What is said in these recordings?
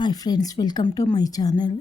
Hi friends welcome to my channel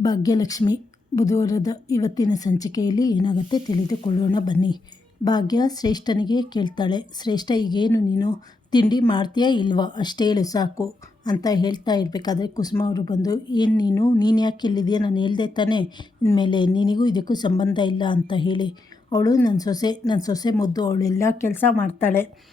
Bhagyalakshmi ಬುಧವಾರದ ಇವತ್ತಿನ ಸಂಚಿಕೆಯಲ್ಲಿ ಏನಾಗುತ್ತೆ ತಿಳಿದುಕೊಳ್ಳೋಣ ಬನ್ನಿ. ಭಾಗ್ಯ ಶ್ರೇಷ್ಠನಿಗೆ ಕೇಳ್ತಾಳೆ, ಶ್ರೇಷ್ಠ, ಈಗೇನು ನೀನು ತಿಂಡಿ ಮಾಡ್ತೀಯಾ ಇಲ್ವಾ? ಅಷ್ಟೇ ಹೇಳು, ಸಾಕು ಅಂತ ಹೇಳ್ತಾ ಇರಬೇಕಾದ್ರೆ ಕುಸುಮ ಅವರು ಬಂದು, ಏನು ನೀನು? ನೀನು ಯಾಕೆ ಇಲ್ಲಿದೆಯಾ? ನಾನು ಹೇಳ್ದೆ ತಾನೇ. ಇನ್ಮೇಲೆ ನಿನಗೂ ಇದಕ್ಕೂ ಸಂಬಂಧ ಇಲ್ಲ ಅಂತ ಹೇಳಿ. ಅವಳು ನನ್ನ ಸೊಸೆ ನನ್ನ ಸೊಸೆ ಮುದ್ದು, ಅವಳೆಲ್ಲ ಕೆಲಸ ಮಾಡ್ತಾಳೆ.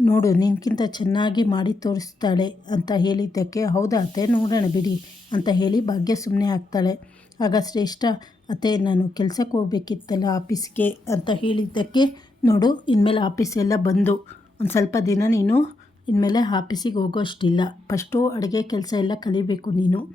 ನೋಡು, ನಿನ್ಕಿಂತ ಚೆನ್ನಾಗಿ ಮಾಡಿ ತೋರಿಸ್ತಾಳೆ ಅಂತ ಹೇಳಿದ್ದಕ್ಕೆ, ಹೌದಾ, ಅತ್ತೆ, ನೋಡೋಣ ಬಿಡಿ ಅಂತ ಹೇಳಿ ಭಾಗ್ಯ ಸುಮ್ಮನೆ ಆಗ್ತಾಳೆ. ಆಗ ಶ್ರೇಷ್ಠ, ಅತ್ತೆ, ನಾನು ಕೆಲಸಕ್ಕೆ ಹೋಗ್ಬೇಕಿತ್ತಲ್ಲ ಆಫೀಸ್ಗೆ ಅಂತ ಹೇಳಿದ್ದಕ್ಕೆ, ನೋಡು, ಇನ್ಮೇಲೆ ಆಫೀಸೆಲ್ಲ ಬಂದು, ಒಂದು ಸ್ವಲ್ಪ ದಿನ ನೀನು ಇನ್ಮೇಲೆ ಆಫೀಸಿಗೆ ಹೋಗೋ ಅಷ್ಟಿಲ್ಲ ಫಸ್ಟು ಅಡುಗೆ ಕೆಲಸ ಎಲ್ಲ ಕಲಿಬೇಕು ನೀನು.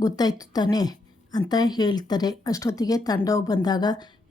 ಗೊತ್ತಾಯ್ತು ತಾನೇ? ಅಂತ ಹೇಳ್ತಾರೆ. ಅಷ್ಟೊತ್ತಿಗೆ ತಾಂಡವ್ ಬಂದಾಗ,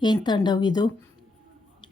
ಏನು ತಾಂಡವ್ ಇದು?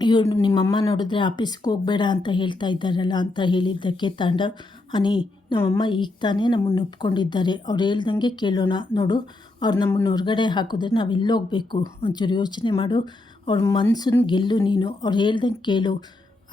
ಇವಳು ನಿಮ್ಮಮ್ಮ ನೋಡಿದ್ರೆ ಆಫೀಸ್ಗೆ ಹೋಗಬೇಡ ಅಂತ ಹೇಳ್ತಾ ಇದ್ದಾರಲ್ಲ ಅಂತ ಹೇಳಿದ್ದಕ್ಕೆ ತಾಂಡ, ಹನಿ, ನಮ್ಮಮ್ಮ ಈಗ ತಾನೇ ನಮ್ಮನ್ನು ಒಪ್ಕೊಂಡಿದ್ದಾರೆ. ಅವ್ರು ಹೇಳ್ದಂಗೆ ಕೇಳೋಣ. ನೋಡು, ಅವ್ರು ನಮ್ಮನ್ನು ಹೊರಗಡೆ ಹಾಕಿದ್ರೆ ನಾವು ಹೋಗಬೇಕು ಒಂಚೂರು ಯೋಚನೆ ಮಾಡು. ಅವ್ರ ಮನ್ಸನ್ನ ಗೆಲ್ಲು ನೀನು. ಅವ್ರು ಹೇಳ್ದಂಗೆ ಕೇಳು.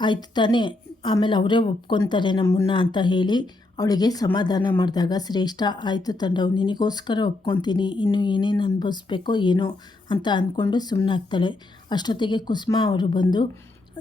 ಆಯ್ತು ತಾನೇ. ಆಮೇಲೆ ಅವರೇ ಒಪ್ಕೊತಾರೆ ನಮ್ಮನ್ನ ಅಂತ ಹೇಳಿ ಅವಳಿಗೆ ಸಮಾಧಾನ ಮಾಡಿದಾಗ, ಶ್ರೇಷ್ಠ, ಆಯಿತು ತಂಡವು, ನಿನಗೋಸ್ಕರ ಒಪ್ಕೊತೀನಿ. ಇನ್ನು ಏನೇನು ಅನುಭವಿಸ್ಬೇಕೋ ಏನೋ ಅಂತ ಅಂದ್ಕೊಂಡು ಸುಮ್ಮನಾಗ್ತಾಳೆ ಅಷ್ಟೊತ್ತಿಗೆ ಕುಸುಮ ಅವರು ಬಂದು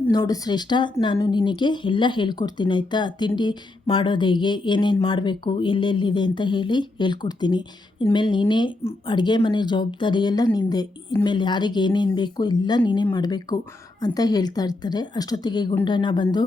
ನೋಡು ಶ್ರೇಷ್ಠ, ನಾನು ನಿನಗೆ ಎಲ್ಲ ಹೇಳ್ಕೊಡ್ತೀನಿ ಆಯಿತಾ? ತಿಂಡಿ ಮಾಡೋದು ಹೇಗೆ? ಏನೇನು ಮಾಡಬೇಕು? ಎಲ್ಲೆಲ್ಲಿದೆ ಅಂತ ಹೇಳಿ ಹೇಳ್ಕೊಡ್ತೀನಿ. ಇನ್ಮೇಲೆ ನೀನೇ ಅಡುಗೆ ಮನೆ ಜವಾಬ್ದಾರಿ ಎಲ್ಲ ನಿಂದೆ. ಇನ್ಮೇಲೆ ಯಾರಿಗೆ ಏನೇನು ಬೇಕು ಎಲ್ಲ ನೀನೇ ಮಾಡಬೇಕು ಅಂತ ಹೇಳ್ತಾ ಇರ್ತಾರೆ. ಅಷ್ಟೊತ್ತಿಗೆ ಗುಂಡಣ್ಣ ಬಂದು,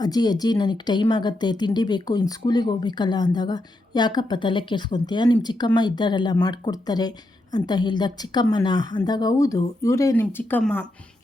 ಅಜ್ಜಿ ಅಜ್ಜಿ, ನನಗೆ ಟೈಮ್ ಆಗುತ್ತೆ. ತಿಂಡಿ ಬೇಕು. ಇನ್ನು ಸ್ಕೂಲಿಗೆ ಹೋಗ್ಬೇಕಲ್ಲ? ಅಂದಾಗ, ಯಾಕಪ್ಪ ತಲೆ ಕೆಡ್ಸ್ಕೊತೀಯ? ನಿಮ್ಮ ಚಿಕ್ಕಮ್ಮ ಇದ್ದಾರಲ್ಲ, ಮಾಡಿಕೊಡ್ತಾರೆ. ಅಂತ ಹೇಳಿದಾಗ, ಚಿಕ್ಕಮ್ಮನ? ಅಂದಾಗ, ಹೌದು. ಇವರೇ ನಿಮ್ಮ ಚಿಕ್ಕಮ್ಮ.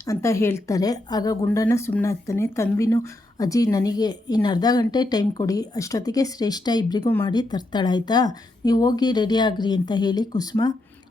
ಅಂತ ಹೇಳ್ತಾರೆ. ಆಗ ಗುಂಡಣ್ಣ ಸುಮ್ಮನಾಗ್ತಾನೆ ತನ್ವಿನು ಅಜ್ಜಿ, ನನಗೆ ಇನ್ನು ಅರ್ಧ ಗಂಟೆ ಟೈಮ್ ಕೊಡಿ, ಅಷ್ಟೊತ್ತಿಗೆ ಶ್ರೇಷ್ಠ ಇಬ್ಬರಿಗೂ ಮಾಡಿ ತರ್ತಾಳಾಯ್ತಾ ನೀವು ಹೋಗಿ ರೆಡಿ ಆಗ್ರಿ ಅಂತ ಹೇಳಿ ಕುಸುಮ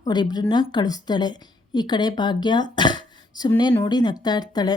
ಅವರಿಬ್ಬರನ್ನ ಕಳಿಸ್ತಾಳೆ. ಈ ಕಡೆ ಭಾಗ್ಯ ಸುಮ್ಮನೆ ನೋಡಿ ನಗ್ತಾ ಇರ್ತಾಳೆ.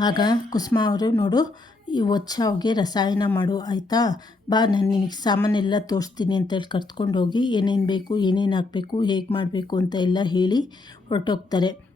ಆಗ ಕುಸುಮ ಅವರು, ನೋಡು, ಈ ಒಚ್ಚಾವ್ಗೆ ರಸಾಯನ ಮಾಡು, ಆಯಿತಾ? ಬಾ, ನಾನು ನಿನಗೆ ಸಾಮಾನೆಲ್ಲ ತೋರಿಸ್ತೀನಿ ಅಂತೇಳಿ ಕರ್ತ್ಕೊಂಡು ಹೋಗಿ ಏನೇನು ಬೇಕು, ಏನೇನು ಹಾಕಬೇಕು, ಹೇಗೆ ಮಾಡಬೇಕು ಅಂತ ಎಲ್ಲ ಹೇಳಿ ಹೊರಟೋಗ್ತಾರೆ.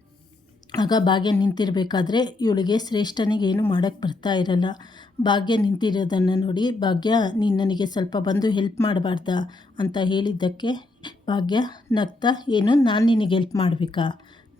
ಆಗ ಭಾಗ್ಯ ನಿಂತಿರಬೇಕಾದ್ರೆ ಇವಳಿಗೆ ಶ್ರೇಷ್ಠನಿಗೆ ಏನು ಮಾಡೋಕ್ಕೆ ಬರ್ತಾ ಇರಲ್ಲ. ಭಾಗ್ಯ ನಿಂತಿರೋದನ್ನು ನೋಡಿ, ಭಾಗ್ಯ, ನೀನು ನನಗೆ ಸ್ವಲ್ಪ ಬಂದು ಹೆಲ್ಪ್ ಮಾಡಬಾರ್ದಾ? ಅಂತ ಹೇಳಿದ್ದಕ್ಕೆ ಭಾಗ್ಯ, ನಗ್ತಾ, ಏನು? ನಾನು ನಿನಗೆ ಹೆಲ್ಪ್ ಮಾಡಬೇಕಾ?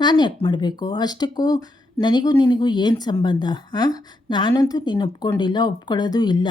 ನಾನು ಯಾಕೆ ಮಾಡಬೇಕು? ಅಷ್ಟಕ್ಕೂ ನನಗೂ ನಿನಗೂ ಏನು ಸಂಬಂಧ? ಹಾಂ ನಾನಂತೂ ನೀನು ಒಪ್ಕೊಂಡಿಲ್ಲ, ಒಪ್ಕೊಳ್ಳೋದು ಇಲ್ಲ.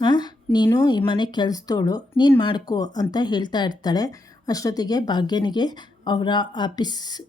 ಹಾಂ ನೀನು ಈ ಮನೆ ಕೆಲಸದೋಳು ನೀನು ಮಾಡ್ಕೋ ಅಂತ ಹೇಳ್ತಾ ಇರ್ತಾಳೆ. ಅಷ್ಟೊತ್ತಿಗೆ ಭಾಗ್ಯನಿಗೆ ಅವರ ಆಫೀಸ್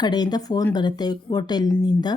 ಕಡೆಯಿಂದ ಫೋನ್ ಬರುತ್ತೆ ಹೋಟೆಲ್ನಿಂದ.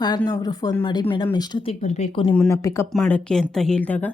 ಕಾರ್ನವರು ಫೋನ್ ಮಾಡಿ ಮೇಡಮ್ ಎಷ್ಟೊತ್ತಿಗೆ ಬರಬೇಕು ನಿಮ್ಮನ್ನು ಪಿಕಪ್ ಮಾಡೋಕ್ಕೆ? ಅಂತ ಹೇಳಿದಾಗ,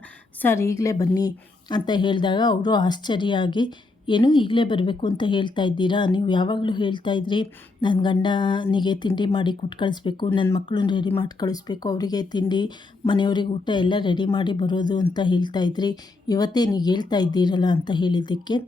ಸರ್, ಈಗಲೇ ಬನ್ನಿ. ಅಂತ ಹೇಳಿದಾಗ, ಅವರು ಆಶ್ಚರ್ಯ ಆಗಿ ಏನು, ಈಗಲೇ ಬರಬೇಕು ಅಂತ ಹೇಳ್ತಾ ಇದ್ದೀರಾ? ನೀವು ಯಾವಾಗಲೂ ಹೇಳ್ತಾ ಇದ್ರಿ ನನ್ನ ಗಂಡನಿಗೆ ತಿಂಡಿ ಮಾಡಿ ಕೊಟ್ಟು ಕಳಿಸ್ಬೇಕು ನನ್ನ ಮಕ್ಕಳನ್ನ ರೆಡಿ ಮಾಡಿ ಕಳಿಸ್ಬೇಕು, ಅವರಿಗೆ ತಿಂಡಿ, ಮನೆಯವ್ರಿಗೆ ಊಟ ಎಲ್ಲ ರೆಡಿ ಮಾಡಿ ಬರೋದು ಅಂತ ಹೇಳ್ತಾ ಇದ್ರಿ. ಇವತ್ತೇ ನೀವು ಹೇಳ್ತಾ ಇದ್ದೀರಲ್ಲ ಅಂತ ಹೇಳಿದ್ದಕ್ಕೆ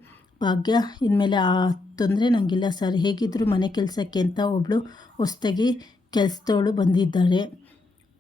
ಭಾಗ್ಯ. ಇನ್ಮೇಲೆ ಆ ತೊಂದರೆ ನನಗಿಲ್ಲ ಸರ್. ಹೇಗಿದ್ದರೂ ಮನೆ ಕೆಲಸಕ್ಕೆ ಅಂತ ಒಬ್ಬಳು ಹೊಸ್ದಾಗಿ ಕೆಲಸದವಳು ಬಂದಿದ್ದಾರೆ.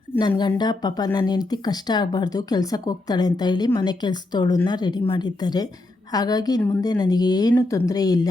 ನನ್ನ ಗಂಡ ಪಾಪ ನನ್ನ ಹೆಂಡ್ತಿ ಕಷ್ಟ ಆಗಬಾರ್ದು, ಕೆಲಸಕ್ಕೆ ಹೋಗ್ತಾಳೆ ಅಂತ ಹೇಳಿ ಮನೆ ಕೆಲಸದವಳನ್ನ ರೆಡಿ ಮಾಡಿದ್ದಾರೆ. ಹಾಗಾಗಿ ಇನ್ನು ಮುಂದೆ ನನಗೆ ಏನು ತೊಂದರೆ ಇಲ್ಲ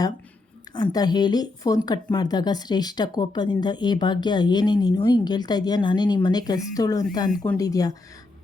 ಅಂತ ಹೇಳಿ ಫೋನ್ ಕಟ್ ಮಾಡಿದಾಗ ಶ್ರೇಷ್ಠ ಕೋಪದಿಂದ, ಏ ಭಾಗ್ಯ, ಏನೇ ನೀನು? ಹಿಂಗೆ ಹೇಳ್ತಾ ಇದೆಯಾ? ನಾನೇ ನಿಮ್ಮ ಮನೆ ಕೆಲಸದವಳು ಅಂತ ಅಂದ್ಕೊಂಡಿದ್ಯಾ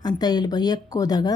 ಅಂತ ಹೇಳಿ ಬೈಯಕ್ಕೆ ಹೋದಾಗ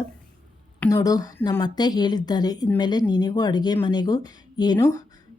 ನೋಡು, ನಮ್ಮ ಅತ್ತೆ ಹೇಳಿದ್ದಾರೆ. ಇನ್ಮೇಲೆ ನಿನಗೂ ಅಡುಗೆ ಮನೆಗೂ ಏನೂ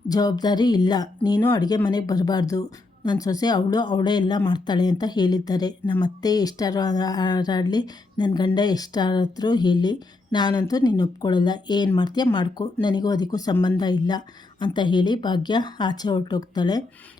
ಜವಾಬ್ದಾರಿ ಇಲ್ಲ. ನೀನು ಅಡುಗೆ ಮನೆಗೆ ಬರಬಾರ್ದು. ನನ್ನ ಸೊಸೆ, ಅವಳು ಅವಳೇ ಎಲ್ಲ ಮಾಡ್ತಾಳೆ ಅಂತ ಹೇಳಿದ್ದಾರೆ. ನಮ್ಮ ಅತ್ತೆ ಎಷ್ಟಾರು ಆಡಲಿ ನನ್ನ ಗಂಡ ಎಷ್ಟಾದರೂ ಹೇಳಿ, ನಾನಂತೂ ನೀನು ಒಪ್ಕೊಳ್ಳಲ್ಲ. ಏನು ಮಾಡ್ತೀಯ ಮಾಡ್ಕೊ. ನನಗೂ ಅದಕ್ಕೂ ಸಂಬಂಧ ಇಲ್ಲ ಅಂತ ಹೇಳಿ ಭಾಗ್ಯ ಆಚೆ ಹೊರಟೋಗ್ತಾಳೆ.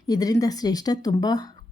ಇದರಿಂದ ಶ್ರೇಷ್ಠ ತುಂಬ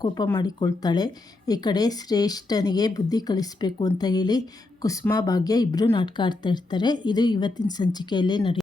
ಕೋಪ ಮಾಡಿಕೊಳ್ತಾಳೆ. ಈ ಕಡೆ ಶ್ರೇಷ್ಠನಿಗೆ ಬುದ್ಧಿ ಕಲಿಸಬೇಕು ಅಂತ ಹೇಳಿ ಕುಸುಮ, ಭಾಗ್ಯ ಇಬ್ಬರು ನಾಟಕ ಆಡ್ತಾ ಇರ್ತಾರೆ. ಇದು ಇವತ್ತಿನ ಸಂಚಿಕೆಯಲ್ಲೇ ನಡೆಯ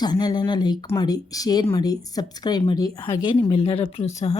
ಚಾನೆಲನ್ನು ಲೈಕ್ ಮಾಡಿ, ಶೇರ್ ಮಾಡಿ, ಸಬ್ಸ್ಕ್ರೈಬ್ ಮಾಡಿ. ಹಾಗೆ ನಿಮ್ಮೆಲ್ಲರ ಪ್ರೋತ್ಸಾಹ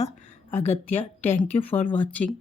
ಅಗತ್ಯ. Thank you for watching.